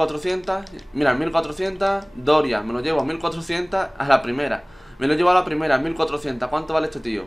1400. Mira, 1400. Doria, me lo llevo a 1400 a la primera. Me lo llevo a la primera, 1400. ¿Cuánto vale este tío?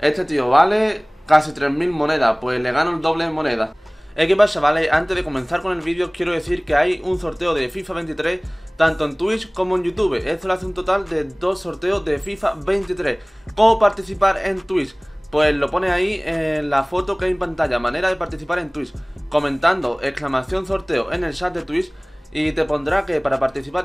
Este tío vale casi 3000 monedas. Pues le gano el doble de monedas. Eh, ¿Qué pasa, vale? Antes de comenzar con el vídeo quiero decir que hay un sorteo de FIFA 23 tanto en Twitch como en YouTube. Esto lo hace un total de dos sorteos de FIFA 23. ¿Cómo participar en Twitch? Pues lo pone ahí en la foto que hay en pantalla, manera de participar en Twitch, comentando exclamación sorteo en el chat de Twitch y te pondrá que para participar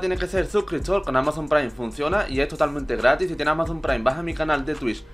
tienes que ser suscriptor con Amazon Prime, funciona y es totalmente gratis, si tienes Amazon Prime vas a mi canal de Twitch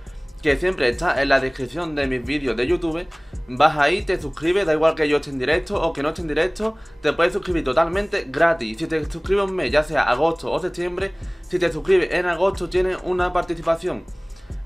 que siempre está en la descripción de mis vídeos de YouTube. Vas ahí, te suscribes, da igual que yo esté en directo o que no esté en directo, te puedes suscribir totalmente gratis. Si te suscribes un mes, ya sea agosto o septiembre, si te suscribes en agosto tienes una participación.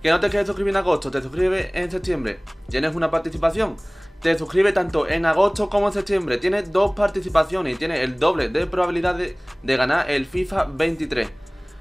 Que no te quieres suscribir en agosto, te suscribes en septiembre, tienes una participación. Te suscribes tanto en agosto como en septiembre, tienes dos participaciones y tienes el doble de probabilidad de, ganar el FIFA 23.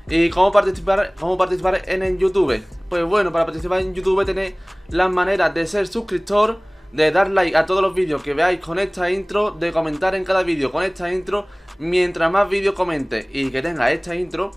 ¿Y cómo participar, cómo participar en, en YouTube? Pues bueno, para participar en YouTube tenéis las maneras de ser suscriptor, de dar like a todos los vídeos que veáis con esta intro, de comentar en cada vídeo con esta intro. Mientras más vídeos comentes y que tenga esta intro,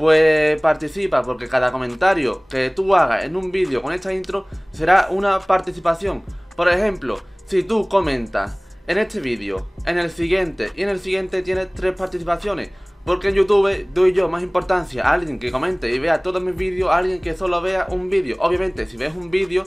pues participa, porque cada comentario que tú hagas en un vídeo con esta intro será una participación. Por ejemplo, si tú comentas en este vídeo, en el siguiente y en el siguiente tienes tres participaciones, porque en YouTube doy yo más importancia a alguien que comente y vea todos mis vídeos, a alguien que solo vea un vídeo. Obviamente, si ves un vídeo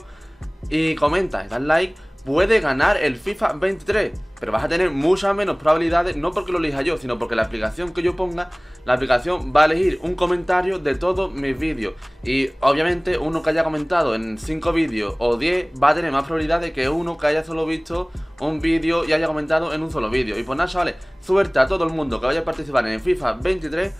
y comentas y das like, puede ganar el FIFA 23 Pero vas a tener muchas menos probabilidades No porque lo elija yo, sino porque la aplicación que yo ponga La aplicación va a elegir un comentario de todos mis vídeos. Y obviamente uno que haya comentado en 5 vídeos o 10 Va a tener más probabilidades que uno que haya solo visto un vídeo y haya comentado en un solo vídeo. Y pues nada chavales, suerte a todo el mundo que vaya a participar en el FIFA 23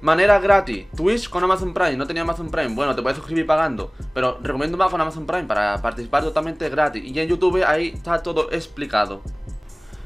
Manera gratis, Twitch con Amazon Prime, no tenía Amazon Prime, bueno, te puedes suscribir pagando Pero recomiendo más con Amazon Prime para participar totalmente gratis. Y en YouTube ahí está todo explicado.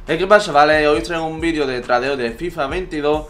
¿Qué pasa? Vale, hoy traigo un vídeo de tradeo de FIFA 22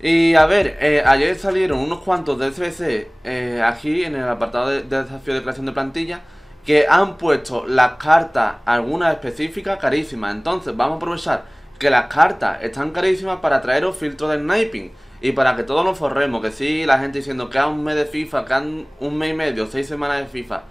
Y a ver, eh, ayer salieron unos cuantos de SBC eh, aquí en el apartado de, de desafío de creación de plantilla Que han puesto las cartas, algunas específicas, carísimas. Entonces vamos a aprovechar que las cartas están carísimas para traeros filtros de sniping y para que todos nos forremos, que sí, la gente diciendo que un mes de FIFA, que han un mes y medio, seis semanas de FIFA.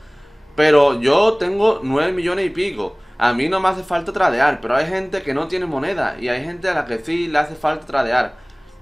Pero yo tengo 9 millones y pico. A mí no me hace falta tradear, pero hay gente que no tiene moneda y hay gente a la que sí le hace falta tradear.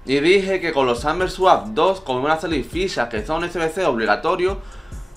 Y dije que con los Summer Swap 2, como van a salir fichas que son SBC obligatorios,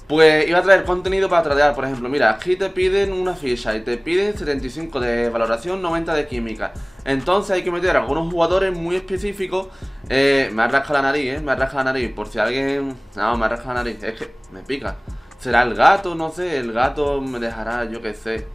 pues iba a traer contenido para tradear, por ejemplo, mira, aquí te piden una ficha y te piden 75 de valoración, 90 de química. Entonces hay que meter a algunos jugadores muy específicos. Eh, me ha rascado la nariz, eh, me ha rascado la nariz, por si alguien... No, me ha rascado la nariz, es que me pica. ¿Será el gato? No sé, el gato me dejará, yo qué sé.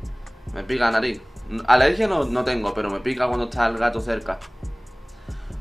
Me pica la nariz. Alergia no, no tengo, pero me pica cuando está el gato cerca.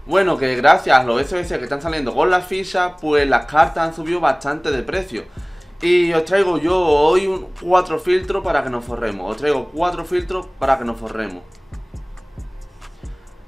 Bueno, que gracias a los SBC que están saliendo con las fichas, pues las cartas han subido bastante de precio. Y os traigo yo hoy un, cuatro filtros para que nos forremos. Os traigo cuatro filtros para que nos forremos.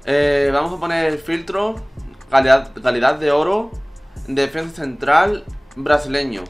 Eh, vamos a poner filtro, calidad, calidad de oro, defensa central brasileño.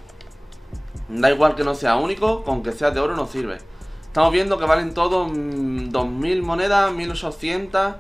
Da igual que no sea único, con que sea de oro no sirve. Estamos viendo que valen todos 2.000 mm, monedas, 1.800.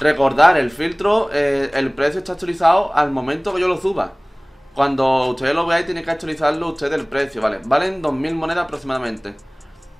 Recordar, el filtro, eh, el precio está actualizado al momento que yo lo suba. Cuando ustedes lo veáis, tienen que actualizarlo ustedes el precio, ¿vale? Valen 2.000 monedas aproximadamente.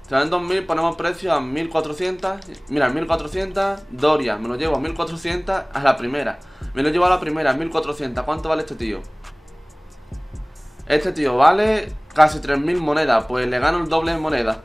Si valen 2.000, ponemos precio a 1.400. Mira, 1.400, Doria, me lo llevo a 1.400 a la primera. Me lo llevo a la primera, 1.400. ¿Cuánto vale este tío? Este tío vale casi 3.000 monedas, pues le gano el doble de monedas.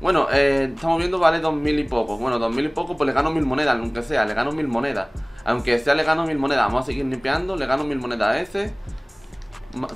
Bueno, eh, estamos viendo vale 2.000 y poco. Bueno, 2.000 y poco, pues le gano 1.000 monedas, aunque sea, le gano 1.000 monedas. Aunque sea, le gano 1.000 monedas. Vamos a seguir limpiando, le gano 1.000 monedas a ese.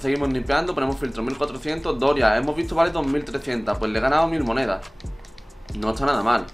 Seguimos limpiando, ponemos filtro 1400 Doria, hemos visto vale 2300 Pues le he ganado 1000 monedas. No está nada mal.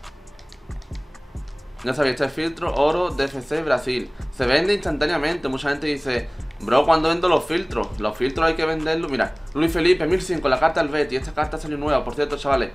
Ya sabéis, este filtro oro DFC Brasil. Se vende instantáneamente, mucha gente dice Bro, cuando vendo los filtros? Los filtros hay que venderlos, mira Luis Felipe, 1005, la carta del Betty Esta carta salió nueva, por cierto, chavales.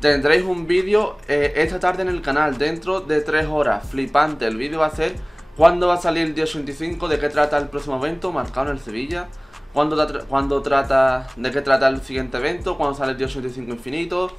Tendréis un vídeo eh, esta tarde en el canal Dentro de 3 horas, flipante. El vídeo va a ser cuándo va a salir el día 85 De qué trata el próximo evento, marcado en el Sevilla cuando, trata, de qué trata el siguiente evento, cuando sale el Dios 85 Infinito,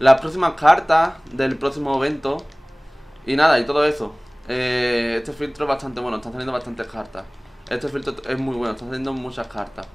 las próximas cartas del próximo evento y nada, y todo eso. eh, este filtro es bastante bueno, están saliendo bastantes cartas. Este filtro es muy bueno, están saliendo muchas cartas.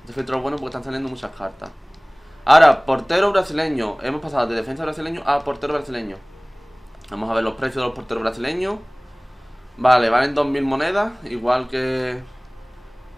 Este filtro es bueno porque están saliendo muchas cartas. Ahora, portero brasileño. Hemos pasado de defensa brasileño a portero brasileño. Vamos a ver los precios de los porteros brasileños. Vale, valen 2.000 monedas, igual que...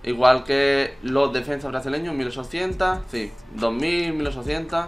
Igual que los defensas brasileños, 1800, sí, 2000, 1800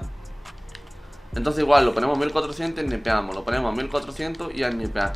Entonces igual, lo ponemos a 1400 y nipeamos Lo ponemos a 1400 y a nipear.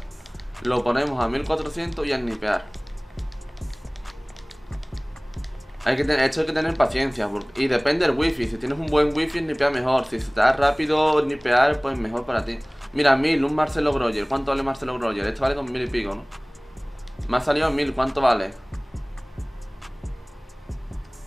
Lo ponemos a 1400 y a nipear. Hay que tener, esto hay que tener paciencia Y depende del wifi, si tienes un buen wifi nipea mejor. Si se te da rápido nipear, pues mejor para ti. Mira, 1000, un Marcelo Groyer. ¿Cuánto vale Marcelo Groyer? Esto vale 2000 y pico, ¿no? Me ha salido 1000, ¿cuánto vale?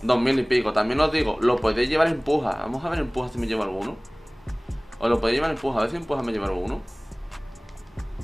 2000 y pico, también os digo Lo podéis llevar en empuja Vamos a ver empuja si me llevo alguno. O lo podéis llevar en empuja, a ver si empuja me llevo alguno.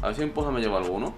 A ver si empuja me llevo alguno.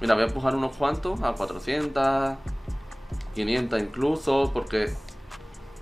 Mira, voy a empujar unos cuantos. A 400, 500 incluso, porque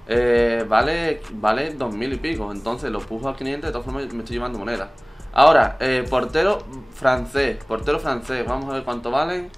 eh, vale, vale 2000 y pico. Entonces lo pujo a 500, de todas formas me estoy llevando moneda. Ahora, eh, portero francés, portero francés, vamos a ver cuánto vale.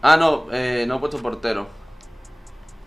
Ah, no, eh, no he puesto portero.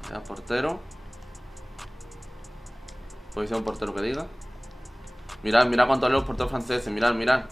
Ya, portero. Posición portero que diga. Mirad, mirad cuánto valen los porteros franceses, mirad, mirad.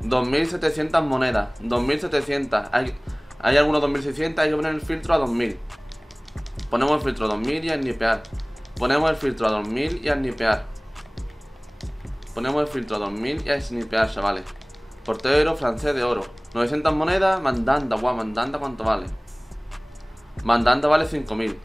2700 monedas 2700 Hay, hay algunos 2600, hay que poner el filtro a 2000 Ponemos el filtro a 2000 y a snipear. Ponemos el filtro a 2000 y a snipear. Ponemos el filtro a 2000 y a snipear, chavales. Portero francés de oro 900 monedas, mandanda, guau, mandanda ¿cuánto vale? Mandanda vale 5000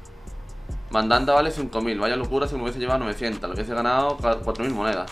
Mandanda vale 5000, vaya locura si me hubiese llevado 900 Lo hubiese ganado 4000 monedas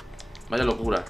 Vaya locura.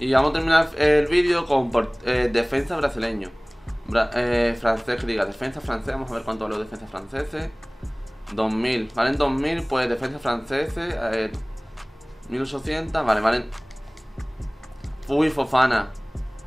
Y vamos a terminar el vídeo con eh, defensa brasileño. eh, francés, que diga, defensa francés. Vamos a ver cuánto vale defensa franceses. 2000. Valen 2000, pues defensa franceses. 1800. Vale, valen. Uy, Fofana.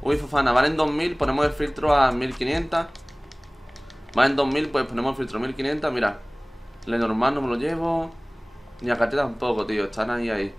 Uy, Fofana. Valen 2000. Ponemos el filtro a 1500. Valen 2000, pues ponemos el filtro a 1500. Mira. Lenormand no me lo llevo. Ni a Cate tampoco, tío. Están ahí, ahí.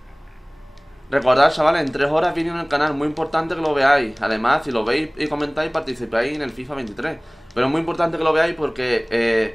Recordad, chavales, en 3 horas en el canal. Muy importante que lo veáis. Además, si lo veis y comentáis, participáis en el FIFA 23. Pero es muy importante que lo veáis porque eh,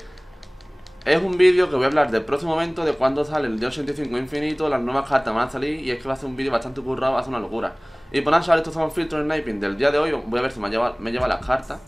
es un vídeo que voy a hablar del próximo momento de cuando sale el D85 infinito, las nuevas cartas van a salir y es que va a ser un vídeo bastante currado, va a ser una locura. Y por nada, estos son los filtros sniping del día de hoy. Voy a ver si me lleva, las cartas.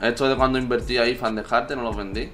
Esto de cuando invertí ahí fan de Harte, no los vendí.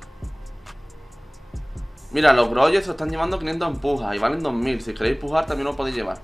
Mira, los Groyes se están llevando 500 empujas y valen 2000. Si queréis empujar también lo podéis llevar.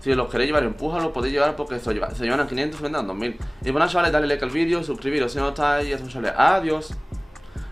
Si los queréis llevar empujas, lo podéis llevar porque se, llevan, se a 500 y venden a 2000. Y bueno, chavales, dale like al vídeo, suscribiros si no estáis y eso, chavales. Adiós.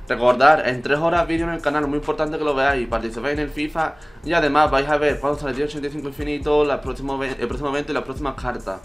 Recordad, en 3 horas vídeo en el canal, muy importante que lo veáis, participéis en el FIFA y además vais a ver cuando sale el 85 infinito, la el próximo evento y las próximas cartas.